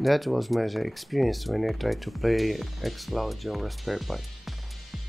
that was my experience when I tried to play xCloud on Raspberry Pi.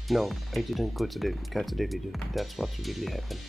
No, I didn't cut the, cut the video, that's what really happened.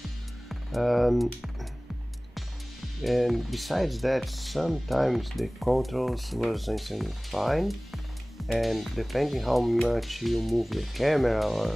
Um, and besides that, sometimes the controls wasn't fine, and depending how much you move the camera or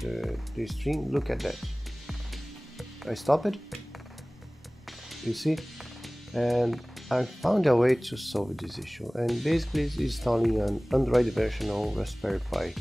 the, the stream, look at that. I stop it, you see, and I found a way to solve this issue and basically installing an Android version on Raspberry Pi.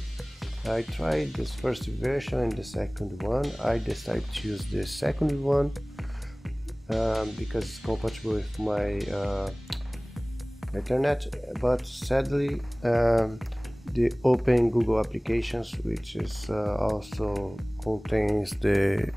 I tried this first version and the second one. I decided to use the second one um, because it's compatible with my uh, internet but sadly um, the open Google applications which is uh, also contains the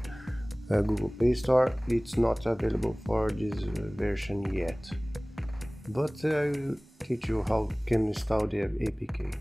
uh, Google Play Store. It's not available for this version yet. But I will teach you how can install the APK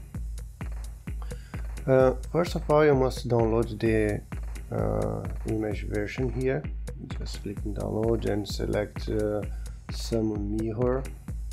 uh, first of all you must download the uh, image version here. Just click download and select uh, some mirror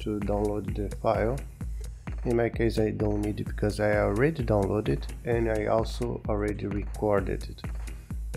to download the file. In my case I don't need it because I already downloaded it and I also already recorded it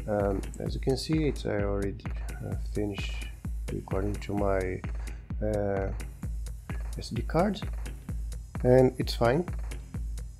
um, as you can see it's I already uh, finished recording to my uh, SD card and it's fine.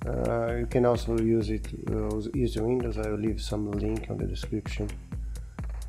Uh, you can also use it uh, use Windows. I will leave some link on the description.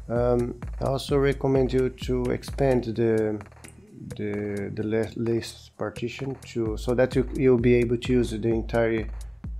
Um, I also recommend you to expand the the the list partition to so that you you'll be able to use the entire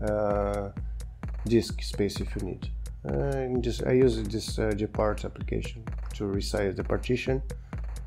uh, disk space if you need uh, just I use this uh, application to resize the partition.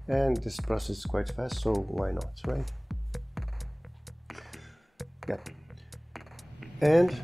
And this process is quite fast so why not right? Yeah and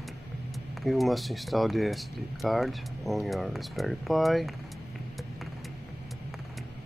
you must install the SD card on your Raspberry Pi.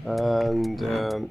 And um,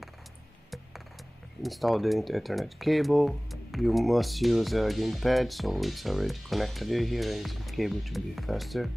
install the Ethernet cable. You must use a gamepad so it's already connected here and cable to be faster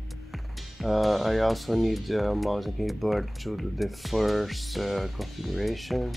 uh, I also need a mouse and keyboard to do the first uh, configuration.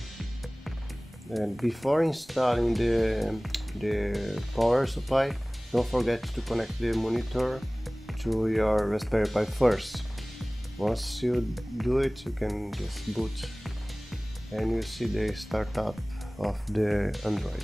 And before installing the, the power supply don't forget to connect the monitor to your Raspberry Pi first. Once you do it you can just boot and you see the startup of the Android.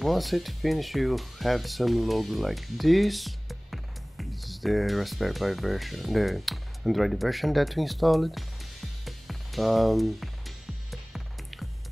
Once it finishes you have some logo like this the Raspberry Pi version, the Android version that we installed. Um,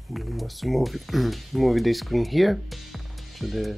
must move move the screen here to the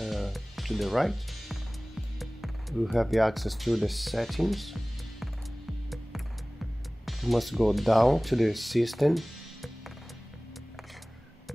uh, to the right. We have the access to the settings. We must go down to the system.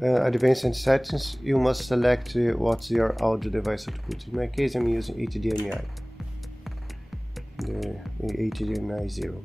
Uh, advanced settings, you must select uh, what's your audio device output. In my case, I'm using HDMI the HDMI 0.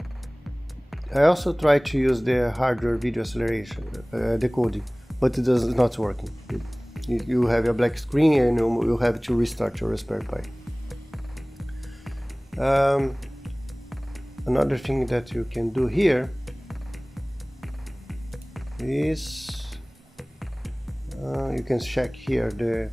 I also tried to use the hardware video acceleration uh, decoding, but it does not working. You have a black screen and you have to restart your Raspberry Pi. Um, another thing that you can do here is uh, you can check here the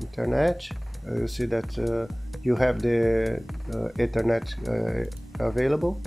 internet. Uh, you see that uh, you have the uh, Ethernet uh, available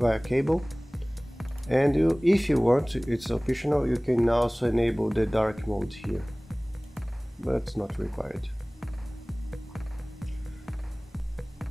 via cable. And you, if you want it's optional you can also enable the dark mode here but it's not required.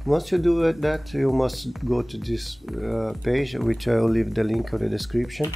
Once you do that you must go to this uh, page which I will leave the link in the description.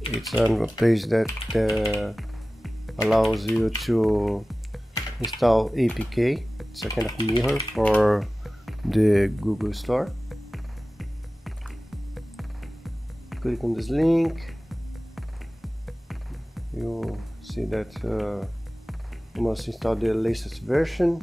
It's a page that uh, allows you to install APK it's a kind of mirror for the Google Store. Click on this link. You see that uh, you must install the latest version.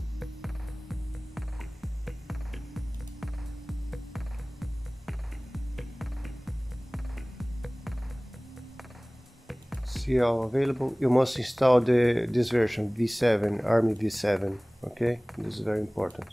All available you must install the this version v7 army v7 okay? This is very important.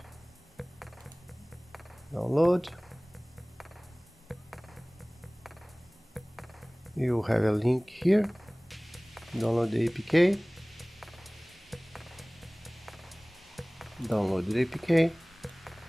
Download. You have a link here. Download the APK download the APK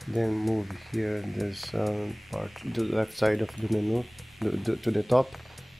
then move here. There's um, part the left side of the menu to the top.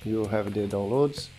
You have the downloads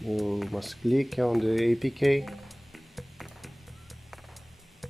you must click on the APK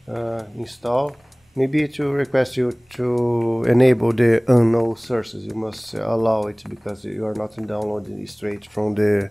uh, install. Maybe to request you to enable the unknown sources you must allow it because you are not downloading it straight from the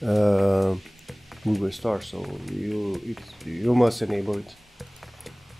uh, Google Store so you it, you must enable it.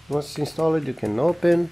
Once installed you can open.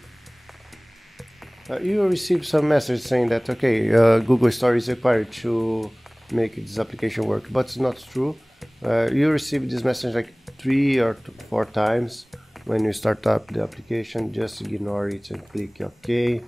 Uh, you will receive some message saying that okay uh, Google Store is required to make this application work but it's not true. Uh, you receive this message like three or four times when you start up the application. Just ignore it and click OK.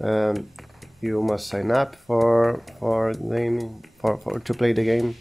Um, you must sign up for for gaming for, for to play the game.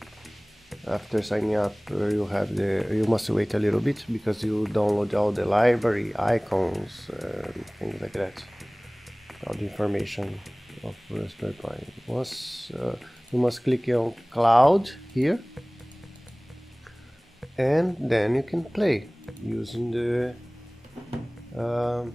After signing up uh, you have the you must wait a little bit because you download all the library icons and things like that. All the information of Raspberry Pi once uh, you must click on cloud here and then you can play using the, um,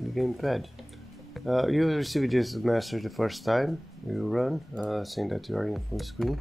the gamepad uh, you receive this message the first time you run uh, saying that you are in full screen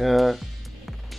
uh,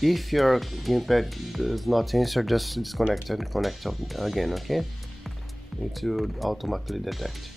if your gamepad does not answer, just disconnect and connect again, okay? It will automatically detect.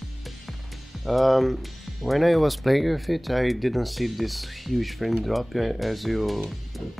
Um, when I was playing with it, I didn't see this huge frame drop uh, as you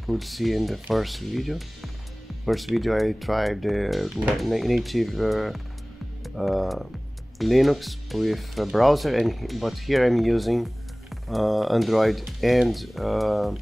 could see in the first video. First video I tried the native uh, uh, Linux with a browser, and but here I'm using uh, Android and the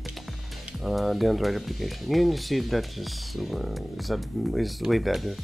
Android application. And You see that is, is, a, is way better.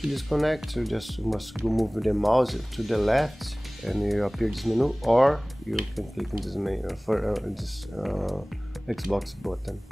To disconnect, you just must move the mouse to the left and you appear this menu or you can click in this menu for uh, this uh, Xbox button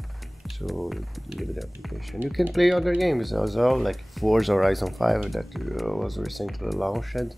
to leave the application. You can play other games as well, like Forza Horizon 5 that uh, was recently launched.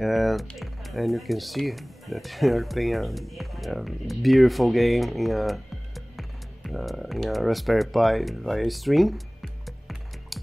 Uh, and you can see that you're playing a, a beautiful game in a, uh, in a Raspberry Pi via stream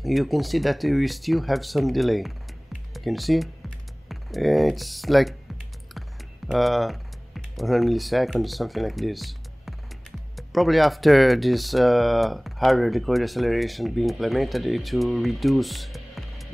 you can see that you still have some delay can you see it's like uh, 100 milliseconds something like this. Probably after this uh, hardware decode acceleration being implemented it will reduce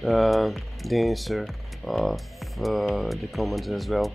uh, the answer of uh, the commands as well.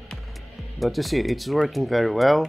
But you see it's working very well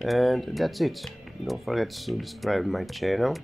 and that's it. Don't forget to subscribe my channel.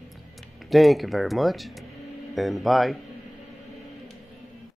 Thank you very much and bye